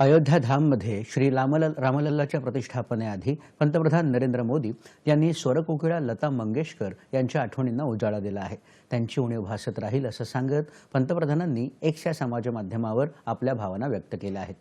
अयोध्या धाममध्ये श्री रामल रामलल्लाच्या प्रतिष्ठापनेआधी पंतप्रधान नरेंद्र मोदी यांनी स्वरकोकिळा लता मंगेशकर यांच्या आठवणींना उजाळा दिला आहे. त्यांची उणीव भासत राहील असं सांगत पंतप्रधानांनी एक्स या समाज माध्यमावर आपल्या भावना व्यक्त केल्या आहेत.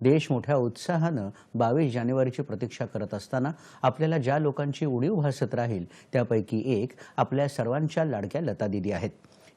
देश मोठ्या उत्साहानं बावीस जानेवारीची प्रतीक्षा करत असताना आपल्याला ज्या लोकांची उणीव भासत राहील त्यापैकी एक आपल्या सर्वांच्या लाडक्या लता दिदी आहेत.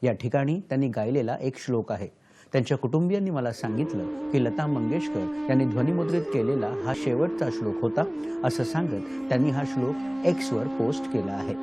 या ठिकाणी त्यांनी गायलेला एक श्लोक आहे. त्यांच्या कुटुंबियांनी मला सांगितलं की लता मंगेशकर यांनी ध्वनिमुद्रित केलेला हा शेवटचा श्लोक होता असं सांगत त्यांनी हा श्लोक एक्सवर पोस्ट केला आहे.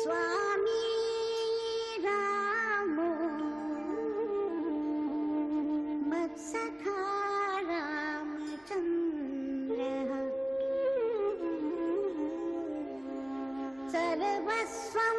स्वामी रामो मत्सखा रामचन्द्रः सर्वस्वं